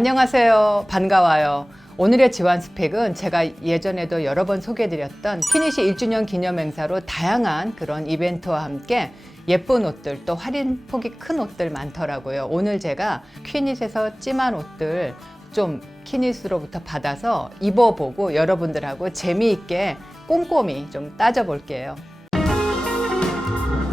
안녕하세요. 반가워요. 오늘의 지원 스펙은 제가 예전에도 여러 번 소개해드렸던 키니시 1주년 기념 행사로 다양한 그런 이벤트와 함께 예쁜 옷들 또 할인 폭이 큰 옷들 많더라고요. 오늘 제가 퀴닛에서 찜한 옷들 좀 키닛으로부터 받아서 입어보고 여러분들하고 재미있게 꼼꼼히 좀 따져볼게요.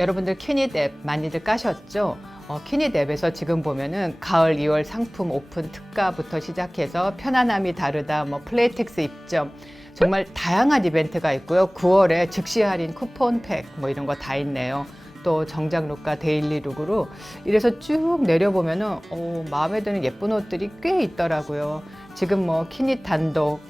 여러분들 퀴닛 앱 많이들 까셨죠? 어, 퀴닛 앱에서 지금 보면은 가을 2월 상품 오픈 특가부터 시작해서 편안함이 다르다, 뭐 플레이텍스 입점, 정말 다양한 이벤트가 있고요. 9월에 즉시 할인 쿠폰팩 뭐 이런 거 다 있네요. 또 정장 룩과 데일리 룩으로 이래서 쭉 내려보면은 어, 마음에 드는 예쁜 옷들이 꽤 있더라고요. 지금 뭐 키닛 단독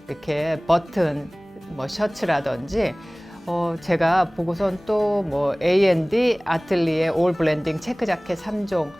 이렇게 버튼 뭐 셔츠라든지 어, 제가 보고선 또 뭐 A&D 아틀리에 올 블렌딩 체크 자켓 3종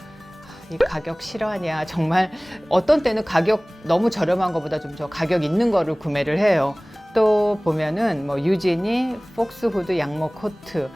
이 가격 실화냐 정말 어떤 때는 가격 너무 저렴한 것보다 좀 저 가격 있는 거를 구매를 해요. 또 보면은 뭐 유진이 폭스 후드 양모 코트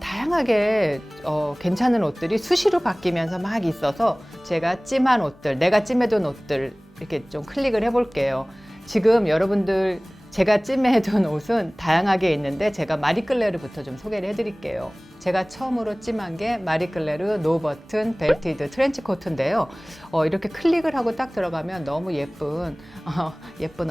다양하게 어, 괜찮은 옷들이 수시로 바뀌면서 막 있어서 제가 찜한 옷들 내가 찜해둔 옷들 이렇게 좀 클릭을 해볼게요. 지금 여러분들 제가 찜해둔 옷은 다양하게 있는데 제가 마리끌레르부터 좀 소개를 해드릴게요. 제가 처음으로 찜한 게 마리끌레르 노버튼 벨티드 트렌치 코트인데요. 어, 이렇게 클릭을 하고 딱 들어가면 너무 예쁜 어, 예쁜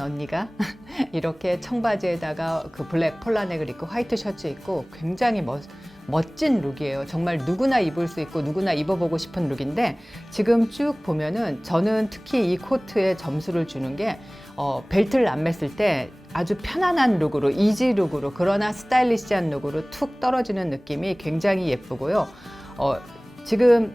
언니가 이렇게 청바지에다가 그 블랙 폴라넥을 입고 화이트 셔츠 입고 굉장히 멋 멋진 룩이에요. 정말 누구나 입을 수 있고 누구나 입어보고 싶은 룩인데 지금 쭉 보면은 저는 특히 이 코트에 점수를 주는 게 어, 벨트를 안 맸을 때 아주 편안한 룩으로 이지 룩으로 그러나 스타일리시한 룩으로 툭 떨어지는 느낌이 굉장히 예쁘고요. 어, 지금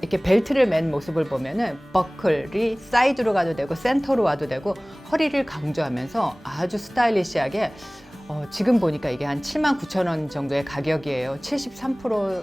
이렇게 벨트를 맨 모습을 보면은 버클이 사이드로 가도 되고 센터로 와도 되고 허리를 강조하면서 아주 스타일리시하게 어, 지금 보니까 이게 한 7만 9천 원 정도의 가격이에요. 73%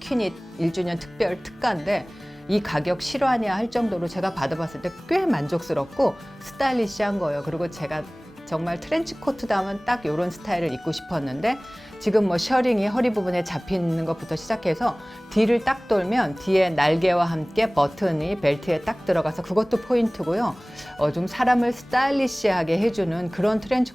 퀴닛 1주년 특별 특가인데 이 가격 실화냐 할 정도로 제가 받아봤을 때 꽤 만족스럽고 스타일리시한 거예요. 그리고 제가 정말 트렌치 코트다면 딱 이런 스타일을 입고 싶었는데 지금 뭐 셔링이 허리 부분에 잡히는 것부터 시작해서 뒤를 딱 돌면 뒤에 날개와 함께 버튼이 벨트에 딱 들어가서 그것도 포인트고요. 어, 좀 사람을 스타일리시하게 해주는 그런 트렌치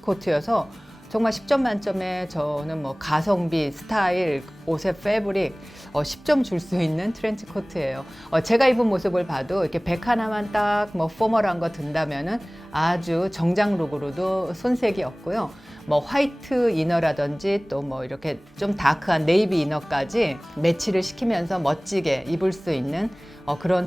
코트여서 정말 10점 만점에 저는 뭐 가성비, 스타일, 옷의 패브릭 어, 10점 줄 수 있는 트렌치 코트예요. 어, 제가 입은 모습을 봐도 이렇게 백 하나만 딱 뭐 포멀한 거 든다면은 아주 정장 룩으로도 손색이 없고요. 뭐 화이트 이너라든지 또 뭐 이렇게 좀 다크한 네이비 이너까지 매치를 시키면서 멋지게 입을 수 있는 어, 그런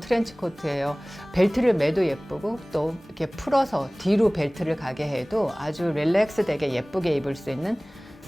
트렌치 코트예요. 벨트를 매도 예쁘고 또 이렇게 풀어서 뒤로 벨트를 가게 해도 아주 릴렉스 되게 예쁘게 입을 수 있는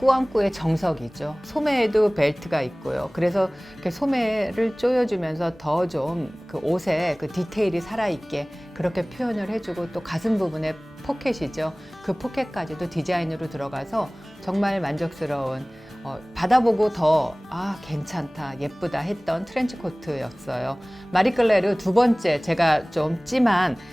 꾸안꾸의 정석이죠. 소매에도 벨트가 있고요. 그래서 이렇게 소매를 조여주면서 더 좀 그 옷에 그 디테일이 살아있게 그렇게 표현을 해주고 또 가슴 부분에 포켓이죠. 그 포켓까지도 디자인으로 들어가서 정말 만족스러운 어, 받아보고 더, 아, 괜찮다, 예쁘다 했던 트렌치 코트였어요. 마리끌레르 두 번째 제가 좀 찜한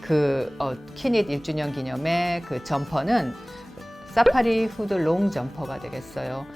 그 어, 키닛 1주년 기념의 그 점퍼는 사파리 후드 롱 점퍼가 되겠어요.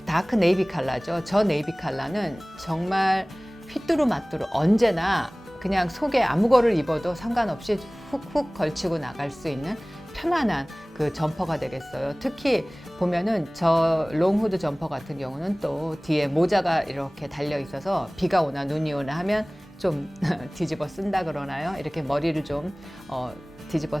다크 네이비 칼라죠. 저 네이비 칼라는 정말 휘뚜루마뚜루 언제나 그냥 속에 아무 거를 입어도 상관없이 훅훅 걸치고 나갈 수 있는 편안한 그 점퍼가 되겠어요. 특히 보면은 저 롱후드 점퍼 같은 경우는 또 뒤에 모자가 이렇게 달려 있어서 비가 오나 눈이 오나 하면 좀 뒤집어 쓴다 그러나요? 이렇게 머리를 좀 어, 뒤집어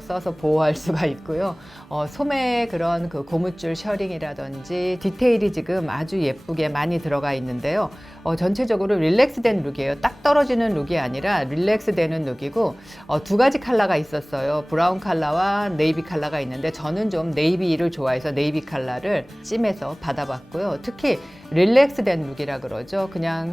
써서 보호할 수가 있고요. 어, 소매에 그런 그 고무줄 셔링이라든지 디테일이 지금 아주 예쁘게 많이 들어가 있는데요. 어, 전체적으로 릴렉스된 룩이에요. 딱 떨어지는 룩이 아니라 릴렉스되는 룩이고 어, 두 가지 컬러가 있었어요. 브라운 컬러와 네이비 컬러가 있는데 저는 좀 네이비를 좋아해서 네이비 컬러를 찜해서 받아봤고요. 특히 릴렉스된 룩이라 그러죠. 그냥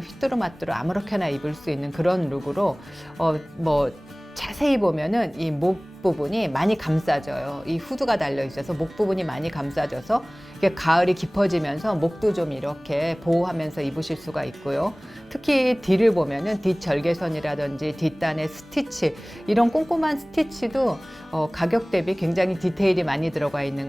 휘뚜루마뚜루 아무렇게나 입을 수 있는 그런 룩으로 어, 뭐 자세히 보면은 이목 부분이 많이 감싸져요. 이 후드가 달려 있어서 목 부분이 많이 감싸져서 이게 가을이 깊어지면서 목도 좀 이렇게 보호하면서 입으실 수가 있고요. 특히 뒤를 보면은 뒷 절개선이라든지 뒷단의 스티치 이런 꼼꼼한 스티치도 어, 가격 대비 굉장히 디테일이 많이 들어가 있는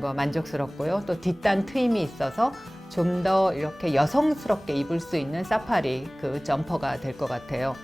거 만족스럽고요. 또 뒷단 트임이 있어서 좀 더 이렇게 여성스럽게 입을 수 있는 사파리 그 점퍼가 될 것 같아요.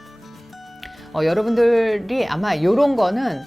어, 여러분들이 아마 이런 거는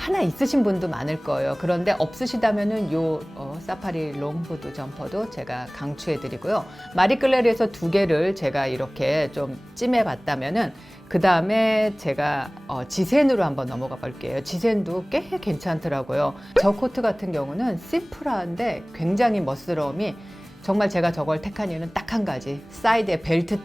하나 있으신 분도 많을 거예요. 그런데 없으시다면은 요 어, 사파리 롱후드 점퍼도 제가 강추해 드리고요. 마리클레르에서 두 개를 제가 이렇게 좀 찜해 봤다면은 그 다음에 제가 어, 지센으로 한번 넘어가 볼게요. 지센도 꽤 괜찮더라고요. 저 코트 같은 경우는 심플한데 굉장히 멋스러움이 정말 제가 저걸 택한 이유는 딱 한 가지 사이드의 벨트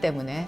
때문에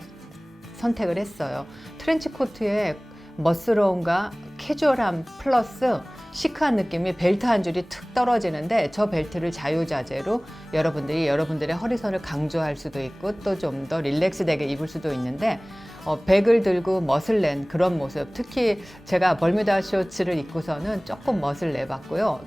선택을 했어요. 트렌치 코트에 멋스러움과 캐주얼함 플러스 시크한 느낌이 벨트 한 줄이 툭 떨어지는데 저 벨트를 자유자재로 여러분들이 여러분들의 허리선을 강조할 수도 있고 또 좀 더 릴렉스되게 입을 수도 있는데 어, 백을 들고 멋을 낸 그런 모습 특히 제가 벌뮤다 쇼츠를 입고서는 조금 멋을 내봤고요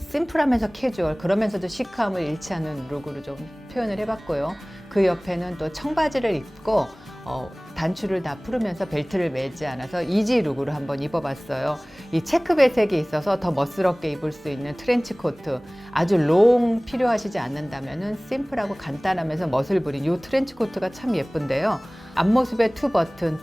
심플하면서 캐주얼 그러면서도 시크함을 잃지 않는 룩으로 좀 표현을 해봤고요 그 옆에는 또 청바지를 입고 어, 단추를 다 풀으면서 벨트를 매지 않아서 이지 룩으로 한번 입어봤어요. 이 체크 배색이 있어서 더 멋스럽게 입을 수 있는 트렌치 코트 아주 롱 필요하시지 않는다면은 심플하고 간단하면서 멋을 부린 이 트렌치 코트가 참 예쁜데요. 앞모습에 투 버튼,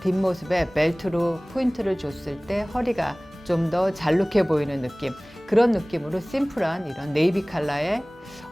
뒷모습에 벨트로 포인트를 줬을 때 허리가 좀 더 잘룩해 보이는 느낌 그런 느낌으로 심플한 이런 네이비 컬러의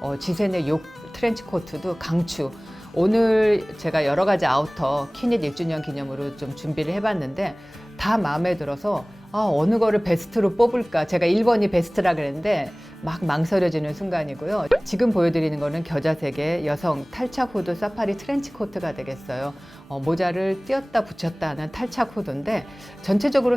어, 지센의 요 트렌치 코트도 강추. 오늘 제가 여러 가지 아우터 키닛 1주년 기념으로 좀 준비를 해봤는데 다 마음에 들어서 아, 어느 거를 베스트로 뽑을까? 제가 1번이 베스트라 그랬는데 막 망설여지는 순간이고요. 지금 보여드리는 거는 겨자색의 여성 탈착 후드 사파리 트렌치 코트가 되겠어요. 어, 모자를 띄었다 붙였다 하는 탈착 후드인데 전체적으로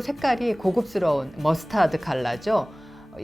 색깔이 고급스러운 머스타드 컬러죠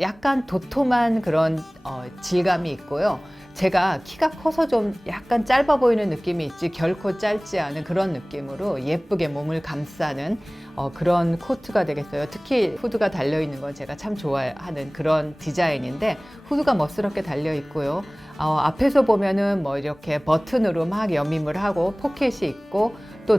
약간 도톰한 그런 어, 질감이 있고요. 제가 키가 커서 좀 약간 짧아 보이는 느낌이 있지 결코 짧지 않은 그런 느낌으로 예쁘게 몸을 감싸는 어, 그런 코트가 되겠어요. 특히 후드가 달려 있는 건 제가 참 좋아하는 그런 디자인인데 후드가 멋스럽게 달려 있고요. 어, 앞에서 보면은 뭐 이렇게 버튼으로 막 여밈을 하고 포켓이 있고 또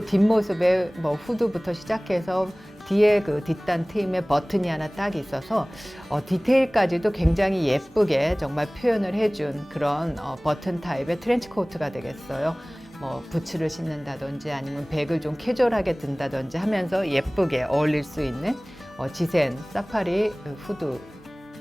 뒷모습에 뭐 후드부터 시작해서 뒤에 그 뒷단 트임에 버튼이 하나 딱 있어서 어, 디테일까지도 굉장히 예쁘게 정말 표현을 해준 그런 어, 버튼 타입의 트렌치 코트가 되겠어요. 뭐 부츠를 신는다든지 아니면 백을 좀 캐주얼하게 든다든지 하면서 예쁘게 어울릴 수 있는 어, 지센 사파리 후드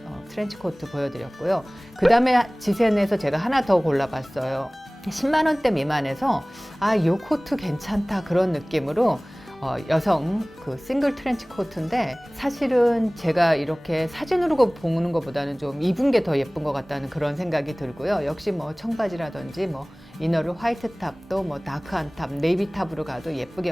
어, 트렌치 코트 보여드렸고요. 그 다음에 지센에서 제가 하나 더 골라봤어요. 10만 원대 미만에서 아, 요 코트 괜찮다 그런 느낌으로 어, 여성 그 싱글 트렌치 코트인데 사실은 제가 이렇게 사진으로 보는 것보다는 좀 입은 게 더 예쁜 것 같다는 그런 생각이 들고요. 역시 뭐 청바지라든지 뭐 이너를 화이트 탑도 뭐 다크한 탑, 네이비 탑으로 가도 예쁘게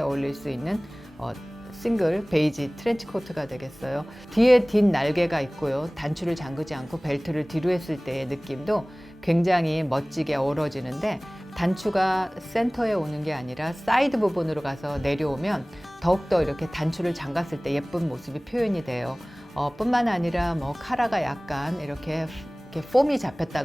어울릴 수 있는 어, 싱글 베이지 트렌치 코트가 되겠어요. 뒤에 뒷 날개가 있고요. 단추를 잠그지 않고 벨트를 뒤로 했을 때의 느낌도 굉장히 멋지게 어우러지는데 단추가 센터에 오는 게 아니라 사이드 부분으로 가서 내려오면 더욱더 이렇게 단추를 잠갔을 때 예쁜 모습이 표현이 돼요. 어, 뿐만 아니라 뭐 카라가 약간 이렇게, 이렇게 폼이 잡혔다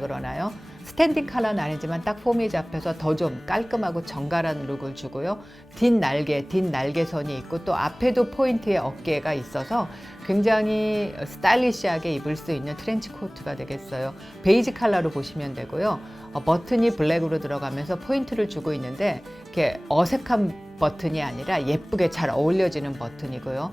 그러나요? 스탠딩 카라는 아니지만 딱 폼이 잡혀서 더 좀 깔끔하고 정갈한 룩을 주고요. 뒷 날개, 뒷 날개선이 있고 또 앞에도 포인트의 어깨가 있어서 굉장히 스타일리시하게 입을 수 있는 트렌치 코트가 되겠어요. 베이지 컬러로 보시면 되고요. 어, 버튼이 블랙으로 들어가면서 포인트를 주고 있는데 이렇게 어색한 버튼이 아니라 예쁘게 잘 어울려지는 버튼이고요.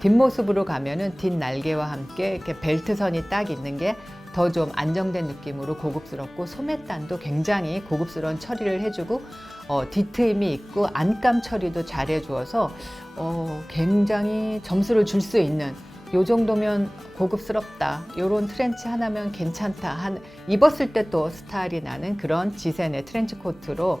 뒷모습으로 가면은 뒷 날개와 함께 이렇게 벨트선이 딱 있는 게 더 좀 안정된 느낌으로 고급스럽고 소매단도 굉장히 고급스러운 처리를 해주고 어, 뒤트임이 있고 안감 처리도 잘 해주어서 어, 굉장히 점수를 줄 수 있는 요 정도면 고급스럽다. 요런 트렌치 하나면 괜찮다. 한 입었을 때 또 스타일이 나는 그런 지센의 트렌치 코트로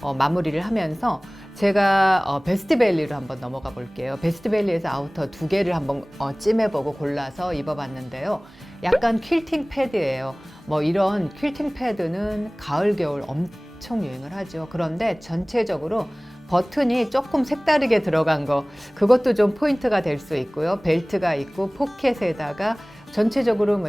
어, 마무리를 하면서 제가 어, 베스트밸리로 한번 넘어가 볼게요. 베스트밸리에서 아우터 두 개를 한번 어, 찜해보고 골라서 입어봤는데요. 약간 퀼팅 패드예요. 뭐 이런 퀼팅 패드는 가을 겨울 엄청 유행을 하죠. 그런데 전체적으로 버튼이 조금 색다르게 들어간 거 그것도 좀 포인트가 될 수 있고요. 벨트가 있고 포켓에다가 전체적으로 뭐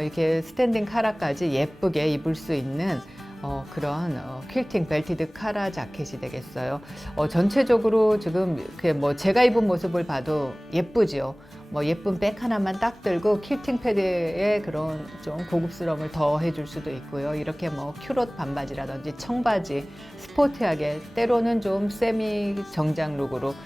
이렇게 스탠딩 카라까지 예쁘게 입을 수 있는 어, 그런 어, 퀼팅 벨티드 카라 자켓이 되겠어요. 어, 전체적으로 지금 그뭐 제가 입은 모습을 봐도 예쁘지요. 뭐 예쁜 백 하나만 딱 들고 킬팅 패드에 그런 좀 고급스러움을 더해 줄 수도 있고요. 이렇게 뭐 큐롯 반바지라든지 청바지 스포티하게 때로는 좀 세미 정장 룩으로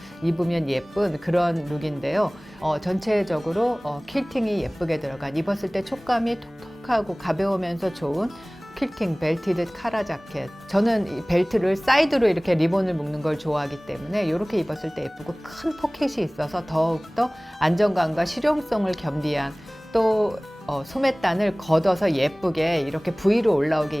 입으면 예쁜 그런 룩인데요. 어, 전체적으로 어, 킬팅이 예쁘게 들어간 입었을 때 촉감이 톡톡하고 가벼우면서 좋은 킬팅 벨티드 카라 자켓. 저는 이 벨트를 사이드로 이렇게 리본을 묶는 걸 좋아하기 때문에 이렇게 입었을 때 예쁘고 큰 포켓이 있어서 더욱더 안정감과 실용성을 겸비한 또 어, 소매단을 걷어서 예쁘게 이렇게 V로 올라오게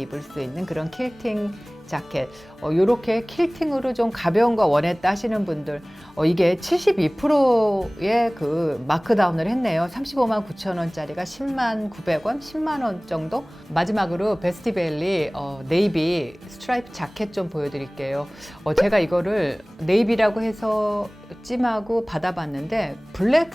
입을 수 있는 그런 킬팅 자켓. 어, 이렇게 킬팅으로 좀 가벼운 거 원했다 하시는 분들, 어, 이게 72%의 그 마크다운을 했네요. 35만 9천 원짜리가 10만 900원, 10만 원 정도. 마지막으로 베스티벨리 어, 네이비 스트라이프 자켓 좀 보여드릴게요. 어, 제가 이거를 네이비라고 해서 찜하고 받아봤는데 블랙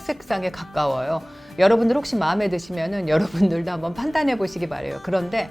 색상에 가까워요. 여러분들 혹시 마음에 드시면은 여러분들도 한번 판단해 보시기 바래요. 그런데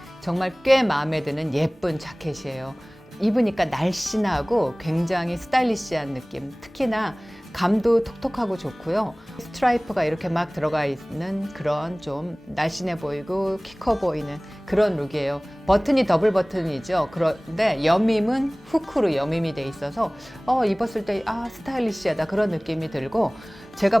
정말 꽤 마음에 드는 예쁜 자켓이에요. 입으니까 날씬하고 굉장히 스타일리시한 느낌. 특히나 감도 톡톡하고 좋고요. 스트라이프가 이렇게 막 들어가 있는 그런 좀 날씬해 보이고 키 커 보이는 그런 룩이에요. 버튼이 더블 버튼이죠. 그런데 여밈은 후크로 여밈이 돼 있어서 어, 입었을 때 아 스타일리시하다 그런 느낌이 들고 제가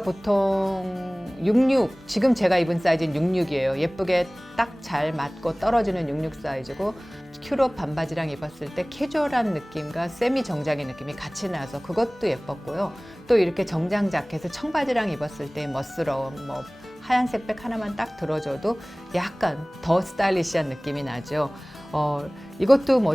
보통 66 지금 제가 입은 사이즈는 66이에요. 예쁘게 딱 잘 맞고 떨어지는 66 사이즈고 큐럽 반바지랑 입었을 때 캐주얼한 느낌과 세미 정장의 느낌이 같이 나서 그것도 예뻤고요. 또 이렇게 정장 자켓을 청바지랑 입었을 때 멋스러운 뭐 하얀색 백 하나만 딱 들어줘도 약간 더 스타일리시한 느낌이 나죠. 어, 이것도 뭐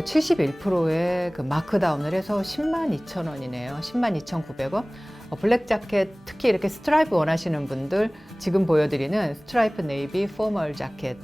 71%의 그 마크다운을 해서 10만 2천 원이네요. 10만 2,900원. 어, 블랙 자켓 특히 이렇게 스트라이프 원하시는 분들 지금 보여드리는 스트라이프 네이비 포멀 자켓,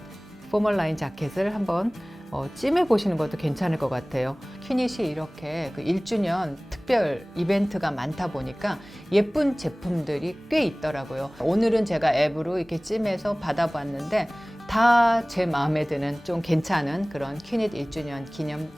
포멀 라인 자켓을 한번 어, 찜해 보시는 것도 괜찮을 것 같아요. 퀴닛이 이렇게 그 1주년 특별 이벤트가 많다 보니까 예쁜 제품들이 꽤 있더라고요. 오늘은 제가 앱으로 이렇게 찜해서 받아봤는데 다 제 마음에 드는 좀 괜찮은 그런 퀴닛 1주년 기념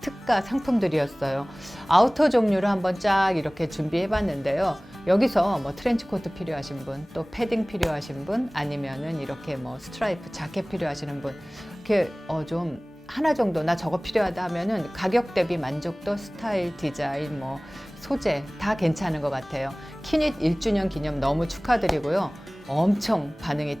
특가 상품들이었어요. 아우터 종류를 한번 쫙 이렇게 준비해 봤는데요. 여기서 뭐 트렌치 코트 필요하신 분, 또 패딩 필요하신 분, 아니면은 이렇게 뭐 스트라이프 자켓 필요하시는 분, 이렇게 어 좀 하나 정도 나 저거 필요하다 하면은 가격 대비 만족도, 스타일, 디자인, 뭐 소재 다 괜찮은 것 같아요. 키닛 1주년 기념 너무 축하드리고요. 엄청 반응이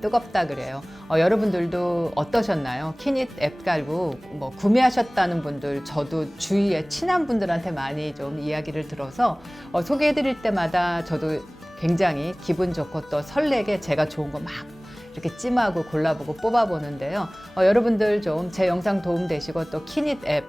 뜨겁다 그래요. 어, 여러분들도 어떠셨나요? 키닛 앱 깔고 뭐 구매하셨다는 분들 저도 주위에 친한 분들한테 많이 좀 이야기를 들어서 어, 소개해드릴 때마다 저도 굉장히 기분 좋고 또 설레게 제가 좋은 거 막 이렇게 찜하고 골라보고 뽑아보는데요. 어, 여러분들 좀 제 영상 도움 되시고 또 키닛 앱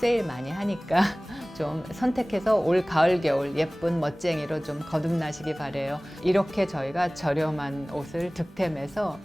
세일 많이 하니까 좀 선택해서 올 가을 겨울 예쁜 멋쟁이로 좀 거듭나시기 바래요. 이렇게 저희가 저렴한 옷을 득템해서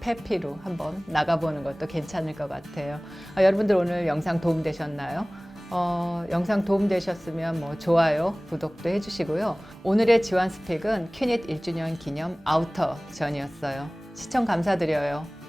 페피로 한번 나가보는 것도 괜찮을 것 같아요. 아, 여러분들 오늘 영상 도움 되셨나요? 어, 영상 도움 되셨으면 뭐 좋아요, 구독도 해주시고요. 오늘의 지원 스픽은 퀴닛 1주년 기념 아우터 전이었어요. 시청 감사드려요.